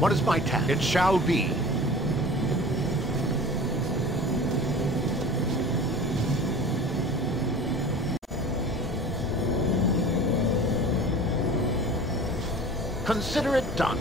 What is my task? It shall be. Consider it done.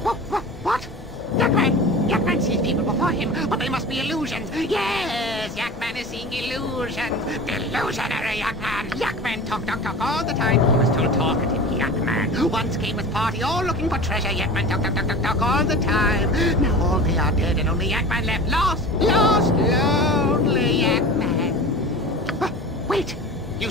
What? What? What? Yakman! Yakman sees people before him, but they must be illusions. Yes, Yakman is seeing illusions. Delusionary Yakman. Yakman talk, talk, talk all the time. He was told talkative Yakman. Once came with party, all looking for treasure. Yakman talk, talk, talk, talk, talk all the time. Now all they are dead and only Yakman left. Lost, lost, lonely Yakman. Uh, wait. You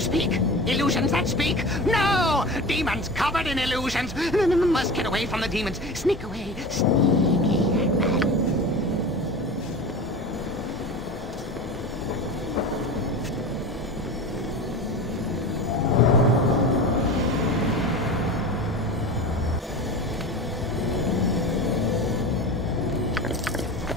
speak? Illusions that speak? No! Demons covered in illusions! Must get away from the demons. Sneak away. Sneaky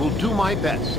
will do my best.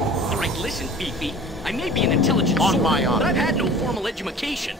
All right, listen, Beefy. I may be an intelligent On soul, my honor. but I've had no formal education.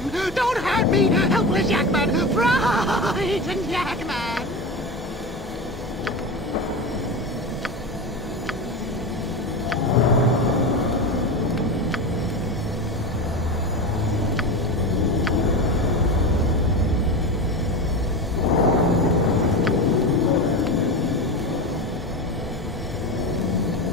Don't hurt me! Helpless Yakman! Frightened Yakman!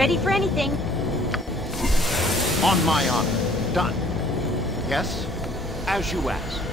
Ready for anything. On my honor. Done. Yes? As you ask.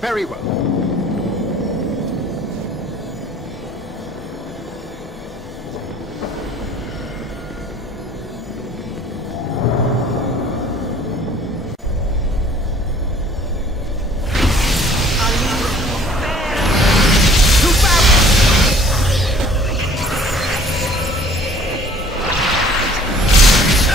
Very well.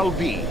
Shall be.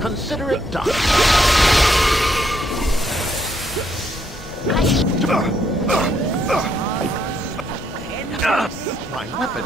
Consider it done. My weapon.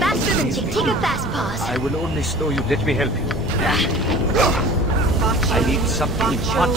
Faster than Tick. Take a fast pause. I will only slow you. Let me help you. I need something hot.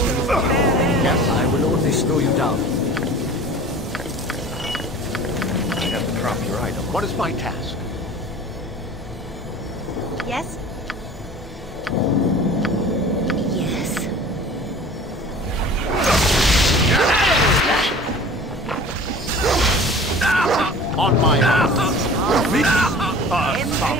Yes? I will only slow you down. I have to drop your item. What is my task? Yes.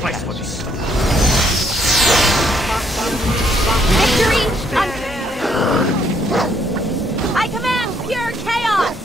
Price for task? this. Victory! I command pure chaos!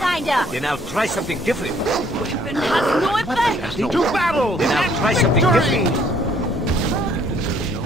Kinda. Then I'll try something different. Weapon has no effect! To battle! Then I'll try something different.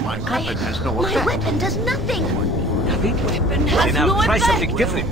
My weapon has no effect. My weapon does nothing. Nothing? Weapon has Then I'll no try effect! something different.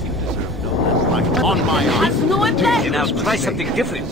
On my honor. Has no effect! Then I'll try something different.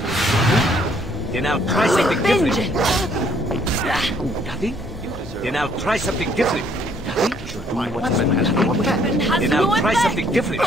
Then I'll try something different. Nothing? Then I'll try something different. My weapon has no effect. Weapon Then no try something different.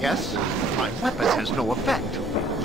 Yes? My weapon has no effect.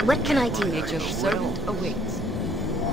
What can I do? Your servant awaits.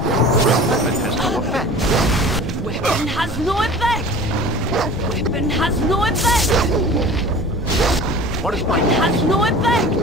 My weapon has no effect. Weapon has no effect! Weapon has no effect! What is my Weapon Has no effect!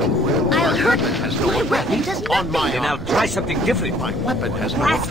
I'll hurt. weapon has no My effect. weapon does On my Then I'll try something different. My weapon has no effect.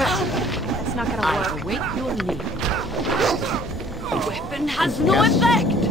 That's not gonna I work. await your need. Weapon has no Yes. effect!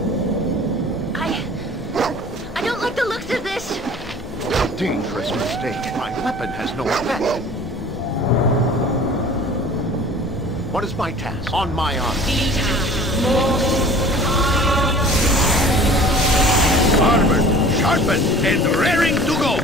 I... I don't like the looks of this. Dangerous mistake. My weapon has no effect. What is my task? On my honor. Armored, sharpened, and raring to go.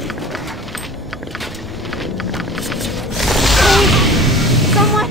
Someone!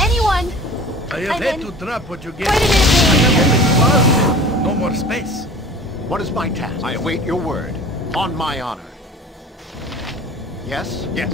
Anyone! I have I'm had in. to drop what you gave Wait a me. minute! I have only two. No more space. What is my task? I await your word. On my honor. Yes? Yes.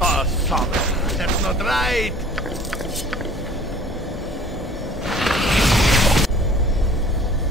Ah, solid. That's not right.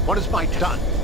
What is my done?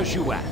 As you ask.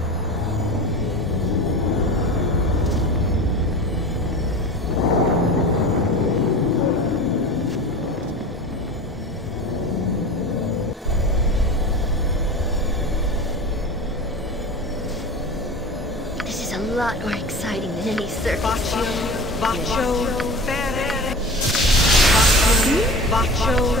Than any circus. Bacio, bacio,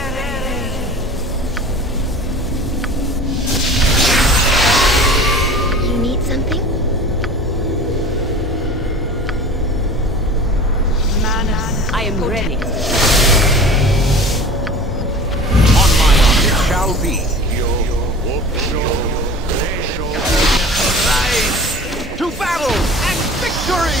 victory!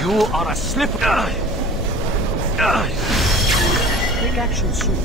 You are a slipper. Take action soon.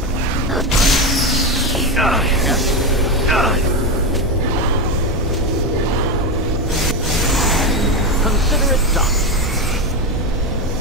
Consider it done.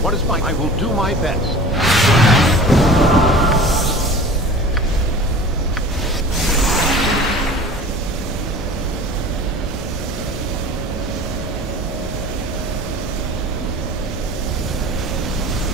What is my... I will do my best.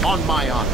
On my honor.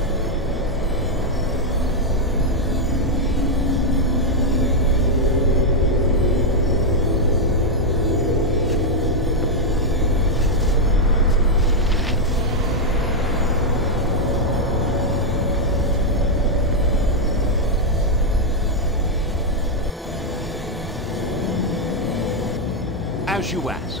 As you ask.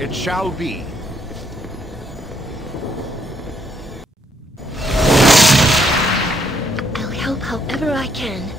It shall be. I'll help however I can.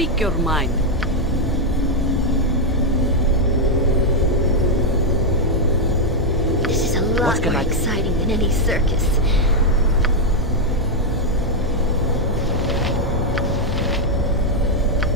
Speak your mind. This is a lot can more I exciting than any circus.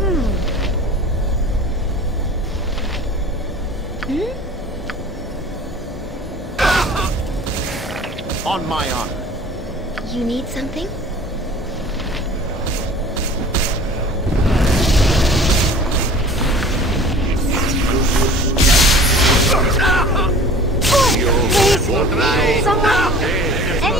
Hmm. Hmm? On my honor. You need something?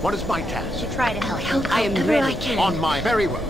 What is my task? To try to help. Help I am however ready. I can. On my very well.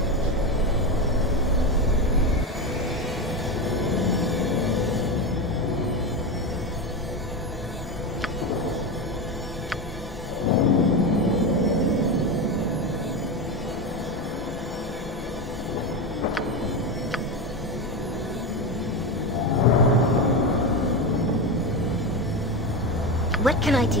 What can I do?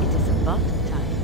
It is about time.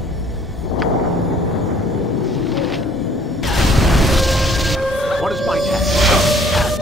What is my task?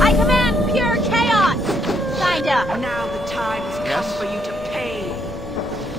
I command pure chaos! Kinda. Now the time has come Yes? for you to pay.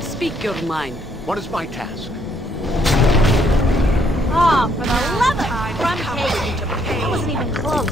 Speak your mind. What is my task?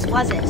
Was it?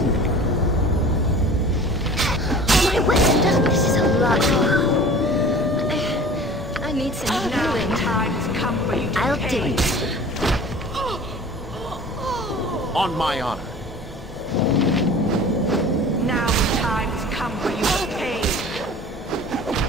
Oh, my wisdom! This is a lot. I, I need some Now healing. the time has come for you to I'll pay. do it. On my honor. Now the time has come for you to pay.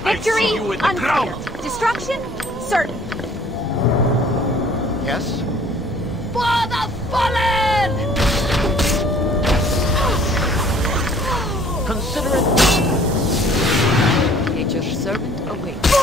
Victory see you in the unclear. Destruction certain. Yes? For the fallen! Consider it. At your servant awaits.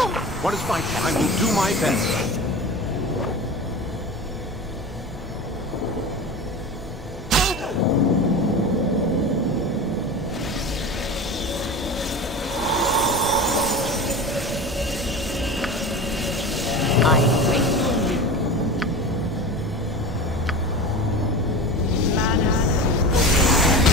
What is my time? I will do my best.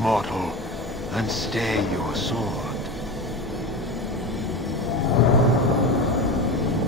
Mortal, and stay your sword.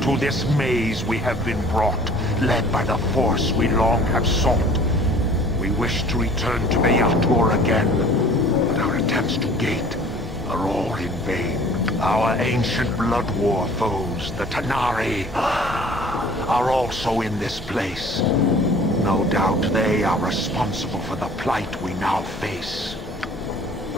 To this maze we have been brought, led by the force we long have sought. We wish to return to Baator again, but our attempts to gate are all in vain. Our ancient blood war foes, the Tanar'ri, are also in this place. No doubt they are responsible for the plight we now face.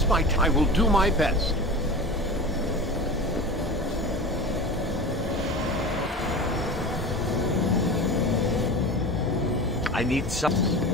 is my time. I will do my best. I need some...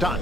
Done.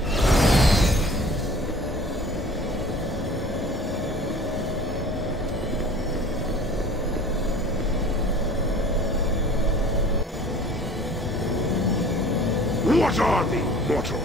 What are thee, mortal?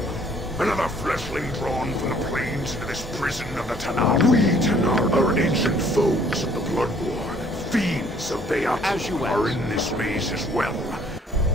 Another fleshling drawn from the plains into this prison of the Tanar. We Tanar are ancient foes of the Blood War. Fiends of Baator are in this maze as well.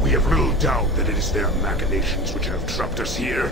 We have little doubt that it is their machinations which have trapped us here,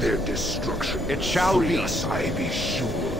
their destruction. It shall Free be. Us, I be sure.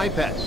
iPad.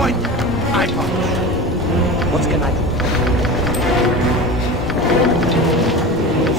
point, I punch. What can I do?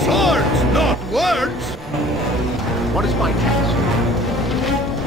Swords, not words! What is my task?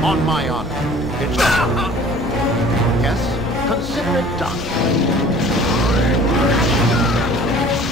On my honor. It's Yes, consider it done.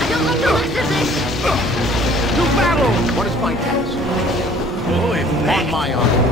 I don't like the looks of this! To battle! What is my task? Oh, if On my honor.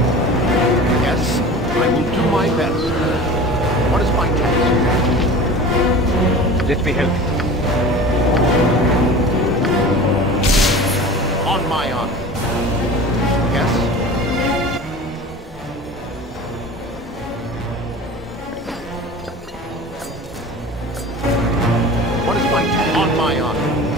Yes, I will do my best. What is my task? Let me help you. On my honor.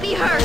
be hurt!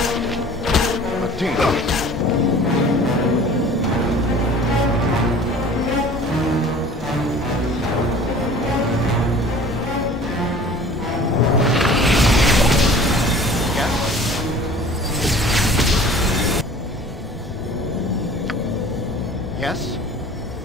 Yes?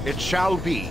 It shall be.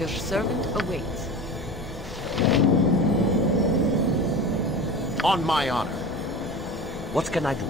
your servant awaits. On my honor. What can I do?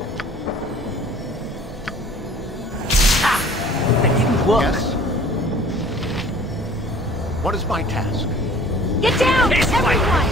Ah! That didn't work. Yes? What is my task? Get down, it's everyone!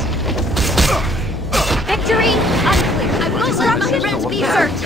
Victory unclear. I will let my friends be served.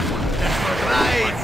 Right.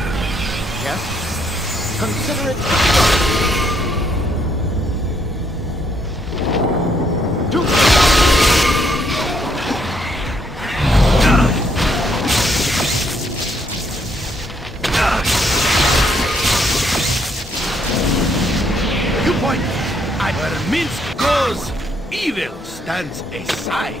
side!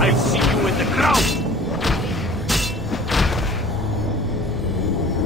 I see you in the ground!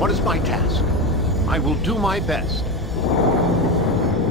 What is my task? I will do my best.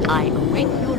I await your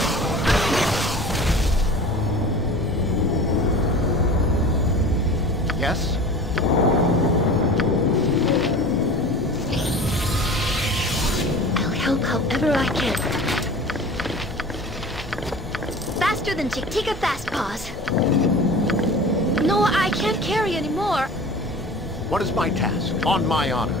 my honor.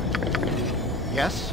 Yes?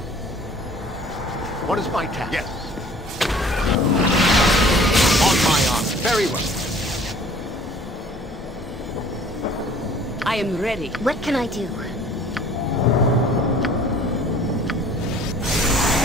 What is my task? Yes. On my honor. Very well. I am ready. What can I do?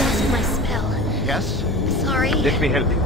Lost my spell. Yes? Sorry. Let me help you.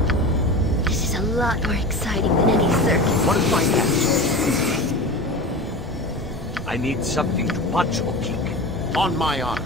This is a lot more exciting than any circus. What is my task? I need something to punch or kick. On my honor.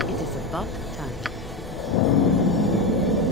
It is about time.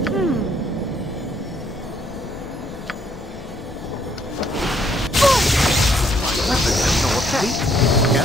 Hmm. Weapon has no effect.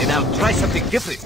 Then I'll try something different.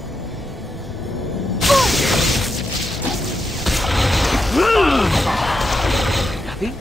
Nothing?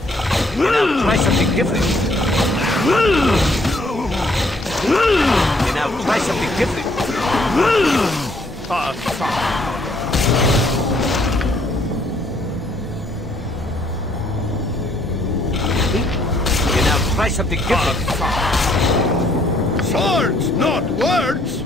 Then I'll try something different. Then I'll try something different. Nothing? Then I'll try something different. Swords, not words!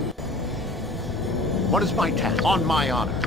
What is my task? On my honor.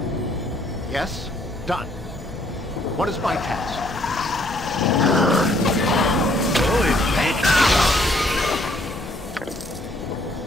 Yes? Done. What is my task?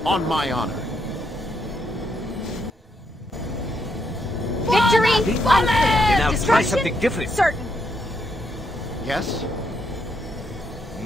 On my honor. Victory! Then I'll try something different. Certain. Yes?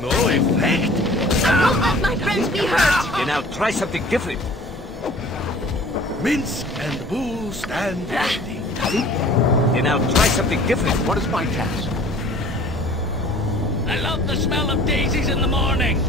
No effect. Don't let my friends be hurt! Then I'll try something different. Minsc and Boo stand ah. ready. Then I'll try something different. What is my task? I love the smell of daisies in the morning.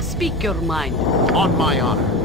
Speak your mind. On my honor.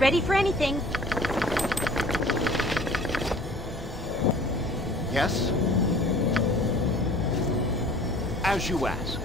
Ready for anything. Yes? As you ask.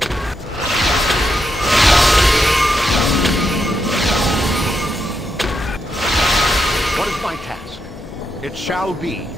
What is my task? It shall be.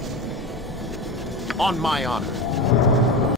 On my honor.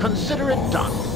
Consider it done.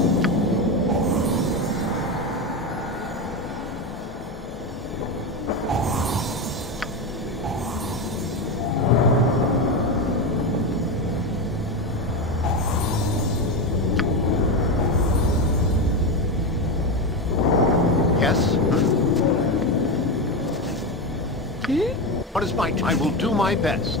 Do my best.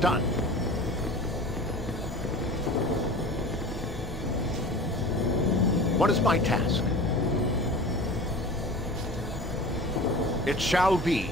Done. What is my task? It shall be.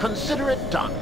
Consider it done.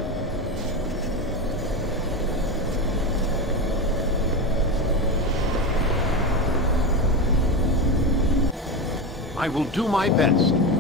I will do my best.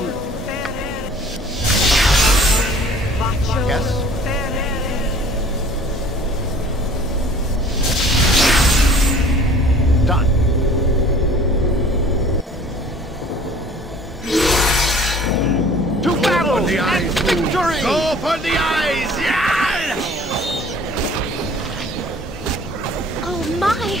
my!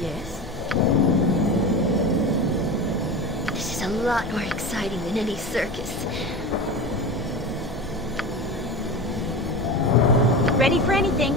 Yes? This is a lot more exciting than any circus. Ready for anything.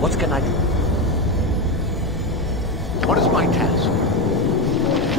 What can I do? What is my task?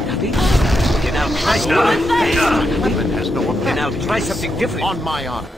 Nothing? Try something. Nothing has no effect. Then I'll try something different. On my honor.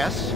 Yes?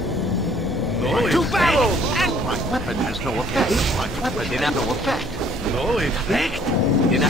No To effect. battle! And my weapon has no effect. My weapon Then has no effect. No effect. Then I...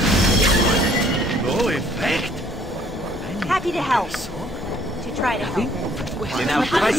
No effect. Happy to help. To try to help. Then I'll try Has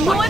no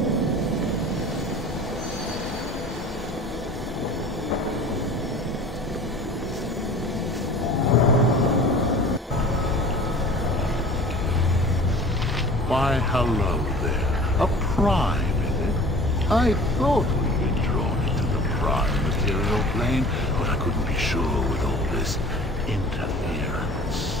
I thought we'd been drawn into the prime material plane, but I couldn't be sure with all this interference.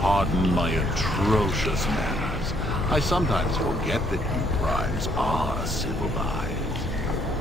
Pardon my atrocious manners. I sometimes forget that you primes are civilized.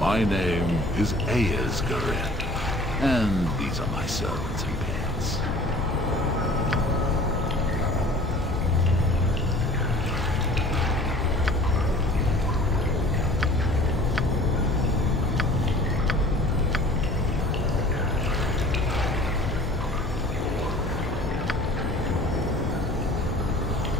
My name is Aesgareth, and these are my servants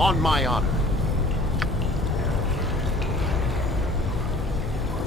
On my honor.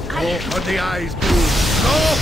Go for the eyes, dude. Go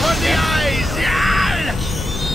for the eyes! Yeah!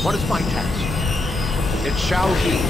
What is my task? It shall be.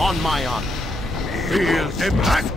On my honor. Feel the impact.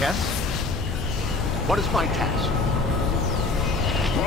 Yes? What is my task? On my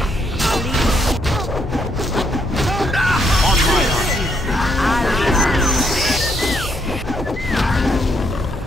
honor.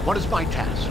What is my task?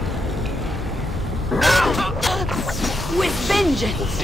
With vengeance.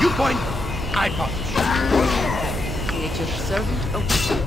You point, I punch. Your servant obey.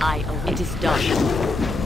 I obey. It is done.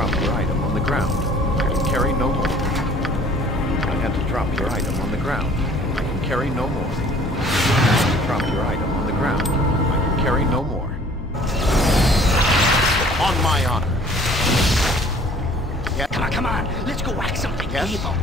drop your item on the ground. I can carry no more. I had to drop your item on the ground. I can carry no more. I had to drop your item on the ground. I can carry no more. On my honor. Yeah. Come on, come on. Let's go whack something Yes? evil.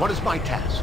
What is my task?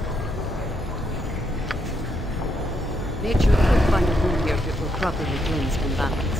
Nature could find a room here that will properly cleanse and balanced.